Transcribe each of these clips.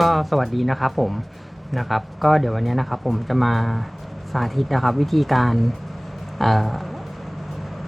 ก็สวัสดีนะครับผมนะครับ ก็เดี๋ยววันนี้นะครับผมจะมาสาธิตนะครับ วิธีการ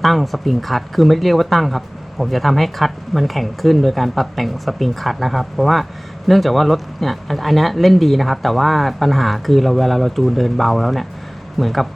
ตั้งสปริงคัตคือไม่เรียกว่าตั้งครับ ผมจะทำให้คัตมันแข็งขึ้นโดยการปรับแต่งสปริงคัตนะครับ เพราะว่าเนื่องจากว่ารถเนี่ยอันนี้เล่นดีนะครับ แต่ว่าปัญหาคือเราเวลาเราจูนเดินเบาแล้วเนี่ย เหมือนกับ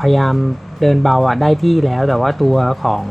พยายามเดินเบาอะได้ที่แล้ว แต่ว่าตัวของ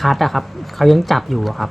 คัตอะครับเขายังจับอยู่ครับ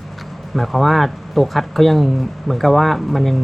หมายความว่า ตัวคัดเขายังเหมือนกับว่ามันยัง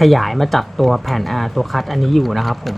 ขยายมาจับตัวแผ่นอ่าตัวคัดอันนี้อยู่นะครับผม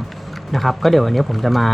นะครับก็เดี๋ยววันนี้ผมจะมา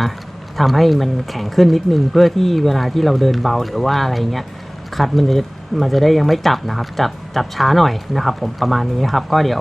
ทำให้มันแข็งขึ้นนิดนึงเพื่อที่เวลาที่เราเดินเบาหรือว่าอะไรเงี้ยคัดมันจะมันจะได้ยังไม่จับนะครับ จับจับช้าหน่อยนะครับ ผมประมาณนี้นะครับ ก็เดี๋ยว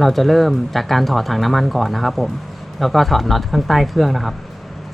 เราจะเริ่มจากการถอดถังน้ำมันก่อนนะครับ ผมแล้วก็ถอดน็อตข้างใต้เครื่องนะครับ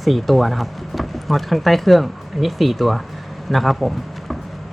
สี่ตัวนะครับน็อตข้างใต้เครื่อง อันนี้สี่ตัวนะครับผม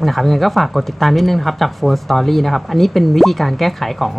นะครับยังไงก็ฝากกดติดตามนิดนึงนะครับจาก Phone Story นะครับ อันนี้เป็นวิธีการแก้ไขของ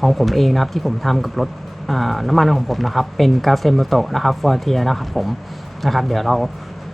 ของผมเองนะครับ ที่ผมทำกับรถน้ำมันของผมนะครับ เป็นกาเซมโตะนะครับฟอร์เทียนะครับผมนะครับ เดี๋ยวเรา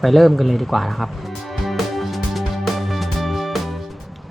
ไปเริ่มกันเลยดีกว่านะครับ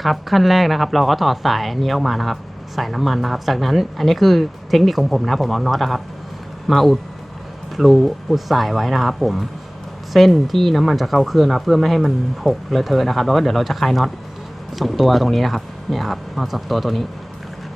ครับขั้นแรกนะครับ เราก็ถอดสายอันนี้ออกมานะครับ สายน้ำมันนะครับ จากนั้นอันนี้คือเทคนิคของผมนะผมเอาน็อตนะครับ มาอุดรูอุดสายไว้นะครับ ผม เส้นที่น้ำมันจะเข้าเครื่องนะเพื่อไม่ให้มันหกเลอะเทอะนะครับ แล้วก็เดี๋ยวเราจะคลายน็อตสองตัวตรงนี้นะครับเนี่ยครับน็อตสองตัวตัวนี้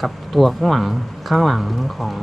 กับตัวข้างหลังข้างหลังของ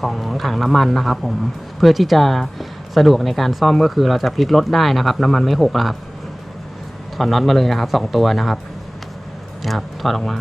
ของถังน้ำมันนะครับ ผมเพื่อที่จะสะดวกในการซ่อมก็คือเราจะพลิกรถได้นะครับ น้ำมันไม่หกนะครับ ถอดน็อตมาเลยนะครับสองตัวนะครับนะครับถอดออกมา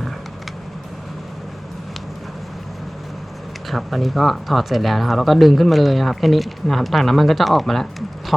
ครับตอนนี้ก็ถอดเสร็จแล้วนะครับ แล้วก็ดึงขึ้นมาเลยนะครับแค่นี้นะครับถังน้ำมันก็จะออกมาแล้ว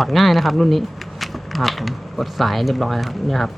อดง่ายนะครับ รุ่นนี้ครับผมกดสายเรียบร้อยนะครับเนี่ยครับ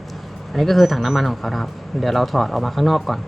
อันนี้ก็คือถังน้ำมันของเขาครับ เดี๋ยวเราถอดออกมาข้างนอกก่อน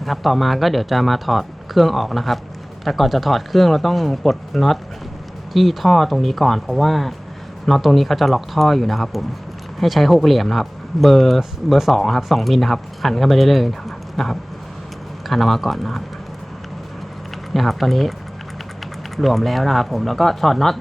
นะครับ ต่อมาก็เดี๋ยวจะมาถอดเครื่องออกนะครับ แต่ก่อนจะถอดเครื่องเราต้องปลดน็อตที่ท่อตรงนี้ก่อน เพราะว่าน็อตตรงนี้เขาจะล็อกท่ออยู่นะครับ ผม ให้ใช้หกเหลี่ยมนะครับ เบอร์เบอร์สองครับสองมิลนะครับขันเข้าไปได้เลยนะครับขันออกมาก่อนนะครับเนี่ยครับ ตอนนี้รวมแล้วนะครับ ผมแล้วก็ถอดน็อต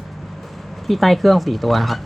ที่ใต้เครื่องสี่ตัวนะครับ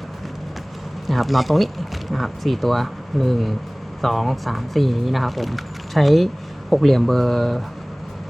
นะครับน็อตตรงนี้นะครับสี่ตัวหนึ่งสองสามสี่นี้นะครับ ผมใช้หกเหลี่ยมเบอร์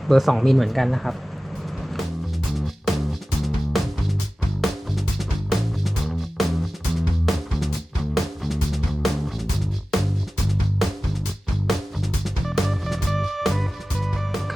เบอร์สองมิลเหมือนกันนะครับ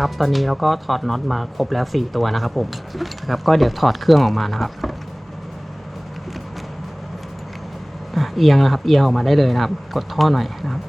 ครับ ตอนนี้เราก็ถอดน็อตมาครบแล้ว 4 ตัวนะครับผมนะครับ ก็เดี๋ยวถอดเครื่องออกมานะครับอะ เอียงนะครับ เอียงออกมาได้เลยนะครับ กดท่อหน่อยนะครับ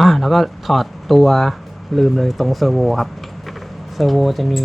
อ่า แล้วก็ถอดตัวลืมเลยตรงเซอร์โวครับ เซอร์โวจะมี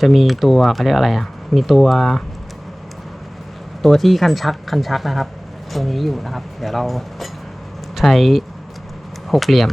จะมีตัวเขาเรียกอะไรอะ มีตัว ตัวที่คันชักคันชักนะครับ ตัวนี้อยู่นะครับ เดี๋ยวเราใช้หกเหลี่ยม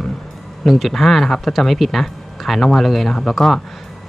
1.5 นะครับ ถ้าจะไม่ผิดนะ ขานออกมาเลยนะครับ แล้วก็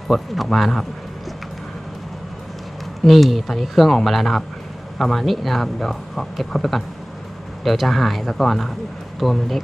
กดออกมานะครับ นี่ตอนนี้เครื่องออกมาแล้วนะครับ ประมาณนี้นะครับ เดี๋ยวขอเก็บเข้าไปก่อน เดี๋ยวจะหายซะก่อนนะครับ ตัวมันเล็ก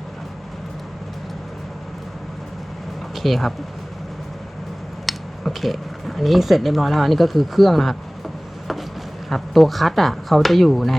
โอเคครับ โอเค อันนี้เสร็จเรียบร้อยแล้ว อันนี้ก็คือเครื่องนะครับ ครับ ตัวคัตอะ เขาจะอยู่ใน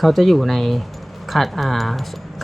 เขาจะอยู่ในคัตอ่า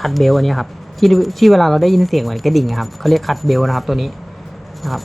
คัตเบลอันนี้ครับ ที่ที่เวลาเราได้ยินเสียงเหมือนกระดิ่งครับ เขาเรียกคัตเบลนะครับตัวนี้นะครับ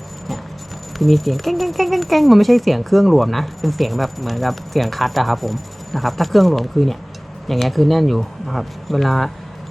เนี่ยที่มีเสียงแก้งแก้งแก้งแก้งแก้งมันไม่ใช่เสียงเครื่องรวมนะ เป็นเสียงแบบเหมือนกับเสียงคัตอะครับผมนะครับ ถ้าเครื่องรวมคือเนี่ย อย่างเงี้ยคือแน่นอยู่นะครับ เวลา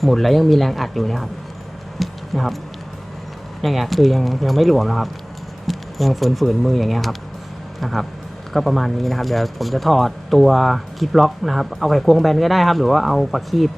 หมุนแล้วยังมีแรงอัดอยู่นะครับ นะครับ อย่างเงี้ยคือยังยังไม่รวมนะครับ ยังฝืนฝืนมืออย่างเงี้ยครับนะครับ ก็ประมาณนี้นะครับ เดี๋ยวผมจะถอดตัวคลิปล็อกนะครับ เอาไขควงแบนก็ได้ครับ หรือว่าเอาปากคีบ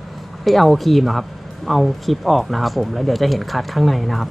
ไม่เอาครีมนะครับ เอาคลิปออกนะครับ ผมแล้วเดี๋ยวจะเห็นคัดข้างในนะครับ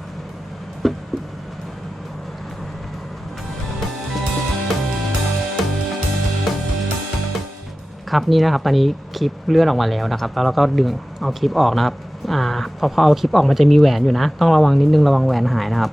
ครับนี่นะครับ ตอนนี้คลิปเลื่อนออกมาแล้วนะครับ แล้วเราก็ดึงเอาคลิปออกนะครับ อ่า พอพอเอาคลิปออกมันจะมีแหวนอยู่นะ ต้องระวังนิดนึงระวังแหวนหายนะครับ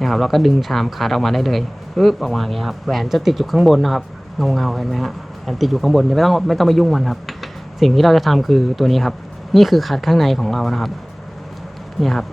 นะครับเราก็ดึงชามคัดออกมาได้เลยปึ๊บออกมาอย่างเงี้ยครับแหวนจะติดอยู่ข้างบนนะครับเงาเงาเห็นไหมฮะแหวนติดอยู่ข้างบนเนี่ยไม่ต้องไม่ต้องไปยุ่งมันครับ สิ่งที่เราจะทำคือตัวนี้ครับ นี่คือคัดข้างในของเรานะครับเนี่ยครับ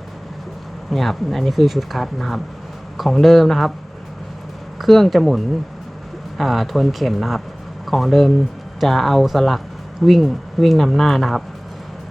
เนี่ยครับอันนี้คือชุดคัดนะครับ ของเดิมนะครับ เครื่องจะหมุนอ่าทวนเข็มนะครับ ของเดิม จะเอาสลักวิ่งวิ่งนำหน้านะครับ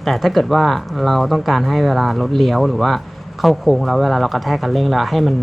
แต่ถ้าเกิดว่าเราต้องการให้เวลารถเลี้ยวหรือว่าเข้าโค้งแล้วเวลาเรากระแทกคันเร่งแล้วให้มัน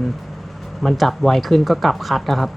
มันจับไวขึ้นก็กลับคัดนะครับ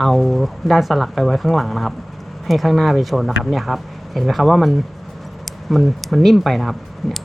เอาด้านสลักไปไว้ข้างหลังนะครับ ให้ข้างหน้าไปชนนะครับเนี่ยครับ เห็นไหมครับว่ามันมันมันนิ่มไปนะครับเนี่ย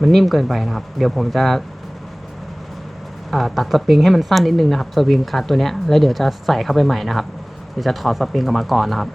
มันนิ่มเกินไปนะครับ เดี๋ยวผมจะตัดสปริงให้มันสั้นนิดนึงนะครับสปริงคัดตัวเนี้ยแล้วเดี๋ยวจะใส่เข้าไปใหม่นะครับเดี๋ยวจะถอดสปริงออกมาก่อนนะครับ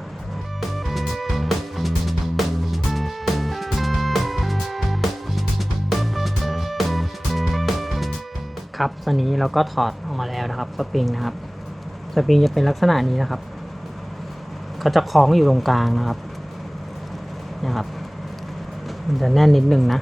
ครับตอนนี้เราก็ถอดออกมาแล้วนะครับสปริงนะครับสปริงจะเป็นลักษณะนี้นะครับเขาจะคล้องอยู่ตรงกลางนะครับนี่ครับ มันจะแน่นนิดนึงนะ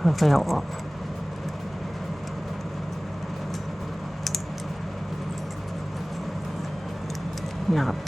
ค่อยๆเอาออกนี่ครับ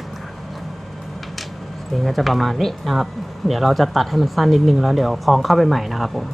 สปริงก็จะประมาณนี้นะครับ เดี๋ยวเราจะตัดให้มันสั้นนิดนึงแล้วเดี๋ยวคล้องเข้าไปใหม่นะครับผม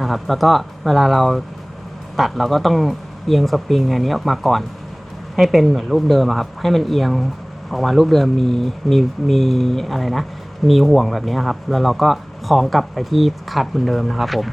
นะครับ แล้วก็เวลาเรา ตัดเราก็ต้องเอียงสปริงอันนี้ออกมาก่อน ให้เป็นเหมือนรูปเดิมครับ ให้มันเอียงออกมารูปเดิมมีมีมีอะไรนะ มีห่วงแบบนี้ครับ แล้วเราก็คล้องกลับไปที่คัดเหมือนเดิมนะครับผม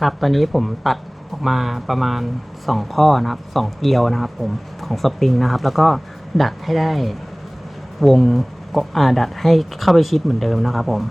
ครับตอนนี้ผมตัดออกมาประมาณ 2 ข้อนะครับสองเกลียวนะครับ ผมของสปริงนะครับ แล้วก็ดัดให้ได้วงก็อาดัดให้เข้าไปชิดเหมือนเดิมนะครับ ผม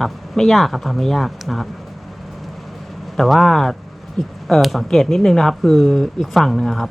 ครับ ไม่ยากครับทำไม่ยากนะครับ แต่ว่า อีกเออสังเกตนิดนึงนะครับ คืออีกฝั่งหนึ่งครับ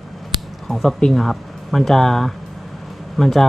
ของสปริงครับ มันจะมันจะ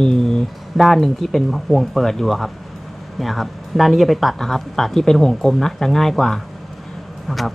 มีด้านหนึ่งที่เป็นห่วงเปิดอยู่ครับ เนี่ยครับ ด้านนี้จะไปตัดนะครับ ตัดที่เป็นห่วงกลมนะ จะง่ายกว่านะครับ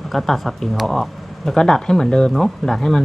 แล้วก็ตัดสปริงเขาออก แล้วก็ดัดให้เหมือนเดิมเนาะดัดให้มัน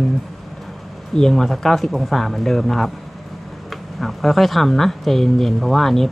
เอียงมาสักเก้าสิบองศาเหมือนเดิมนะครับค่อยๆทำนะใจเย็นๆเพราะว่าอันนี้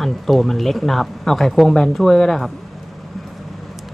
อันตัวมันเล็กนะครับ เอาไขควงแบนช่วยก็ได้ครับ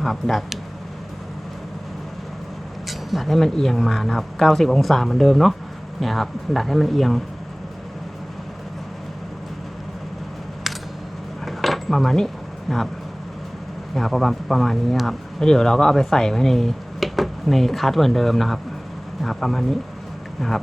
ครับ ดัด ดัดให้มันเอียงมานะครับ90 องศาเหมือนเดิมเนาะเนี่ยครับดัดให้มันเอียง ประมาณนี้นะครับเนี่ยครับประมาณประมาณนี้นะครับแล้วเดี๋ยวเราก็เอาไปใส่ไว้ในในคัตเหมือนเดิมนะครับนะครับประมาณนี้นะครับ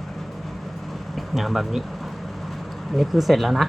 เนี่ยแบบนี้ อันนี้คือเสร็จแล้วนะ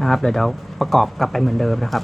นะครับเดี๋ยวเราประกอบกลับไปเหมือนเดิมนะครับ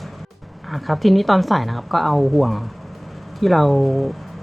อะครับทีนี้ตอนใส่นะครับก็เอาห่วงที่เรา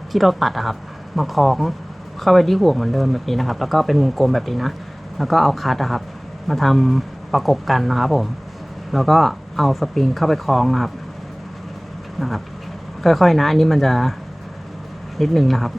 ที่เราตัดอะครับ มาคล้องเข้าไปที่ห่วงเหมือนเดิมแบบนี้นะครับ แล้วก็เป็นวงกลมแบบนี้นะ แล้วก็เอาคัตอะครับ มาทำประกบกันนะครับผม แล้วก็เอาสปริงเข้าไปคล้องนะครับนะครับ ค่อยๆนะ อันนี้มันจะนิดหนึ่งนะครับ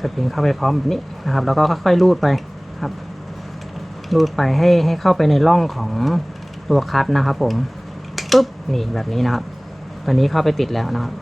สปริงเข้าไปพร้อมแบบนี้นะครับ แล้วก็ค่อยๆลูดไปครับ ลูดไปให้ให้เข้าไปในร่องของตัวคัตนะครับ ผมปุ๊บนี่แบบนี้นะครับ ตอนนี้เข้าไปติดแล้วนะครับ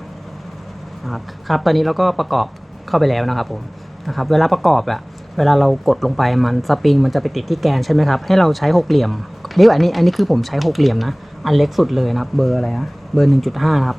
นะครับครับตอนนี้เราก็ประกอบเข้าไปแล้วนะครับผมนะครับเวลาประกอบอะเวลาเรากดลงไปมันสปริงมันจะไปติดที่แกนใช่ไหมครับให้เราใช้หกเหลี่ยมนี่อันนี้อันนี้คือผมใช้หกเหลี่ยมนะอันเล็กสุดเลยนะครับเบอร์อะไรนะเบอร์หนึ่งจุดห้าครับ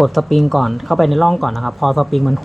กดสปริงก่อนเข้าไปในร่องก่อนนะครับ พอสปริงมัน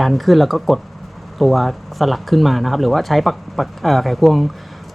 ดันขึ้นแล้วก็กดตัวสลักขึ้นมานะครับ หรือว่าใช้ปักปักเอ่อไขควง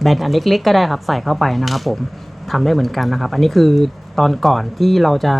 แบนอันเล็ก ๆ ก็ได้ครับ ใส่เข้าไปนะครับ ผมทำได้เหมือนกันนะครับ อันนี้คือตอนก่อนที่เราจะ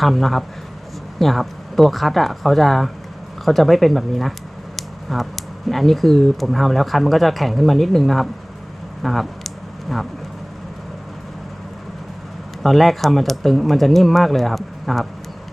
ทำนะครับ เนี่ยครับ ตัวคัตอะเขาจะเขาจะไม่เป็นแบบนี้นะครับ อันนี้คือผมทำแล้วคัตมันก็จะแข็งขึ้นมานิดนึงนะครับนะครับนะครับ ตอนแรกทำมันจะตึงมันจะนิ่มมากเลยครับนะครับ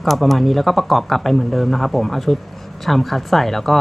ก็ประมาณนี้แล้วก็ประกอบกลับไปเหมือนเดิมนะครับ ผมเอาชุดชามคัดใส่แล้วก็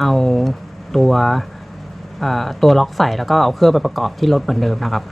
เอาตัวตัวล็อกใส่แล้วก็เอาเครื่องไปประกอบที่รถเหมือนเดิมนะครับ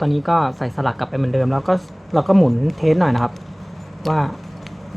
ตอนนี้ก็ใส่สลักกลับไปเหมือนเดิม แล้วก็เราก็หมุนเทสหน่อยนะครับ ว่า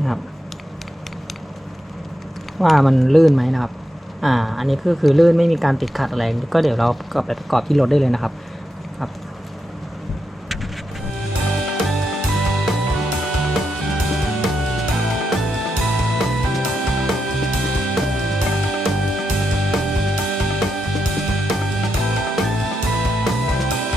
นะครับ ว่ามันลื่นไหมนะครับ อ่า อันนี้ก็คือลื่นไม่มีการติดขัดอะไร ก็เดี๋ยวเรากลับไปประกอบที่รถได้เลยนะครับ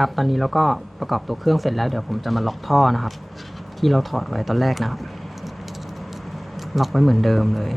ครับ ตอนนี้เราก็ประกอบตัวเครื่องเสร็จแล้วเดี๋ยวผมจะมาล็อกท่อนะครับ ที่เราถอดไว้ตอนแรกนะครับ ล็อกไว้เหมือนเดิมเลย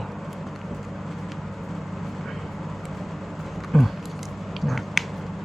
นะ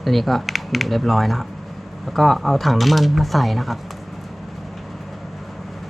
ตอนนี้ก็อยู่เรียบร้อยนะครับ แล้วก็เอาถังน้ำมันมาใส่นะครับ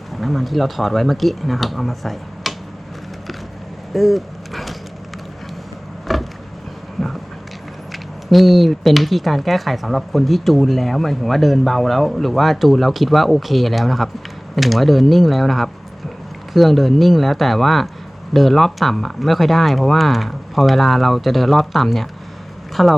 ถังน้ำมันที่เราถอดไว้เมื่อกี้นะครับ เอามาใส่ปึ๊บ นี่เป็นวิธีการแก้ไขสำหรับคนที่จูนแล้วมายถึงว่าเดินเบาแล้ว หรือว่าจูนแล้วคิดว่าโอเคแล้วนะครับมายถึงว่าเดินนิ่งแล้วนะครับ เครื่องเดินนิ่งแล้วแต่ว่าเดินรอบต่ำอะไม่ค่อยได้ เพราะว่าพอเวลาเราจะเดินรอบต่ำเนี่ย ถ้าเรา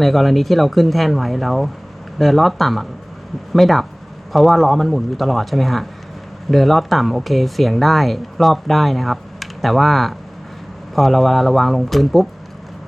ในกรณีที่เราขึ้นแท่นไว้แล้ว เดินรอบต่ำอะไม่ดับ เพราะว่าล้อมันหมุนอยู่ตลอดใช่ไหมฮะเดินรอบต่ำโอเคเสียงได้รอบได้นะครับ แต่ว่าพอเราเวลาเราวางลงพื้นปุ๊บ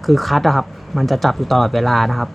คือคัดอะครับ มันจะจับอยู่ตลอดเวลานะครับ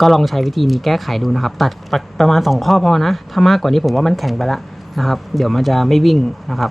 ก็ลองใช้วิธีนี้แก้ไขดูนะครับ ตัดประประมาณ 2 ข้อพอนะ ถ้ามากกว่านี้ผมว่ามันแข็งไปแล้วนะครับ เดี๋ยวมันจะไม่วิ่งนะครับ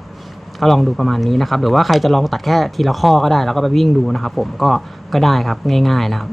ก็ลองดูประมาณนี้นะครับหรือว่าใครจะลองตัดแค่ทีละข้อก็ได้ แล้วก็ไปวิ่งดูนะครับ ผมก็ก็ได้ครับง่าย ๆนะครับ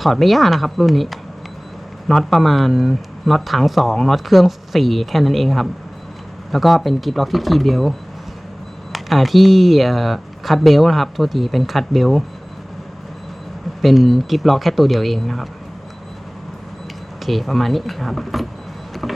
ถอดไม่ยากนะครับ รุ่นนี้น็อตประมาณน็อตถังสองน็อตเครื่องสี่แค่นั้นเองครับ แล้วก็เป็นกิฟล็อกที่ทีเบลอ่าที่คัตเบลนะครับโทษทีเป็นคัตเบล เป็นกิฟล็อกแค่ตัวเดียวเองนะครับโอเคประมาณนี้นะครับ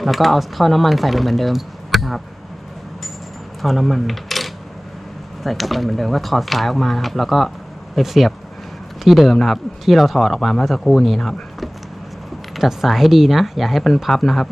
แล้วก็เอาท่อน้ำมันใส่ไปเหมือนเดิมนะครับท่อน้ำมัน ใส่กลับไปเหมือนเดิมก็ถอดสายออกมานะครับ แล้วก็ไปเสียบที่เดิมนะครับ ที่เราถอดออกมาเมื่อสักครู่นี้นะครับ จัดสายให้ดีนะ อย่าให้มันพับนะครับ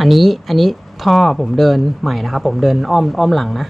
อันนี้อันนี้ท่อผมเดินใหม่นะครับ ผมเดินอ้อมอ้อมหลังนะ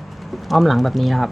อ้อมหลังแบบนี้นะครับ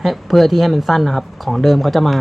ให้เพื่อที่ให้มันสั้นนะครับ ของเดิมเขาจะมา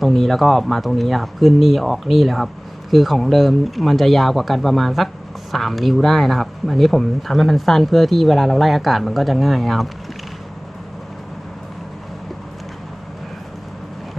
ตรงนี้แล้วก็มาตรงนี้นะครับ ขึ้นนี่ออกนี่เลยครับ คือของเดิมมันจะยาวกว่ากันประมาณสักสามนิ้วได้นะครับ อันนี้ผมทำให้มันสั้นเพื่อที่เวลาเราไล่อากาศมันก็จะง่ายนะครับ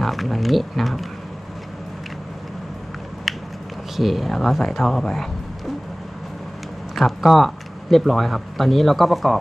ครับแบบนี้นะครับโอเคแล้วก็ใส่ท่อเข้าไปครับก็เรียบร้อยครับ ตอนนี้เราก็ประกอบ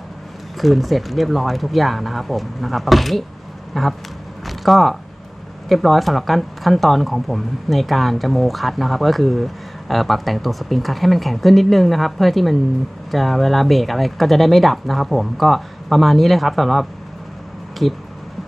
คืนเสร็จเรียบร้อยทุกอย่างนะครับผมนะครับ ประมาณนี้นะครับ ก็เรียบร้อยสำหรับขั้นตอนของผมในการจะโมคัตนะครับ ก็คืออปรับแต่งตัวสปริงคัตให้มันแข็งขึ้นนิดนึงนะครับ เพื่อที่มันจะเวลาเบรกอะไรก็จะได้ไม่ดับนะครับ ผมก็ประมาณนี้เลยครับสำหรับคลิป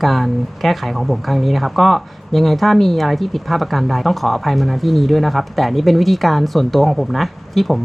การแก้ไขของผมครั้งนี้นะครับ ก็ยังไงถ้ามีอะไรที่ผิดพลาดประการใดต้องขออภัยมาณที่นี้ด้วยนะครับ แต่นี่เป็นวิธีการส่วนตัวของผมนะ ที่ผม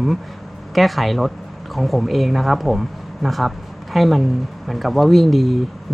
แก้ไขรถของผมเองนะครับ ผมนะครับ ให้มันเหมือนกับว่าวิ่งดี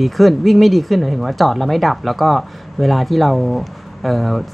ดีขึ้น วิ่งไม่ดีขึ้นหมายถึงว่าจอดแล้วไม่ดับ แล้วก็เวลาที่เราเ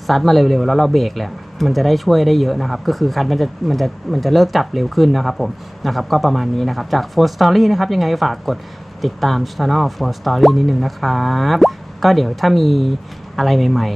ซัดมาเร็วๆแล้วเราเบรกเลยมันจะได้ช่วยได้เยอะนะครับ ก็คือคันมันจะมันจะมันจะเลิกจับเร็วขึ้นนะครับผมนะครับก็ประมาณนี้นะครับ จาก4 Story นะครับยังไงฝากกดติดตามช่อง4 Story นิดนึงนะครับ ก็เดี๋ยวถ้ามีอะไรใหม่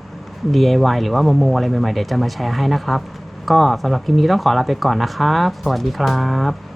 ๆ DIY หรือว่าโมโมอะไรใหม่ๆ เดี๋ยวจะมาแชร์ให้นะครับ ก็สำหรับคลิปนี้ต้องขอลาไปก่อนนะครับ สวัสดีครับ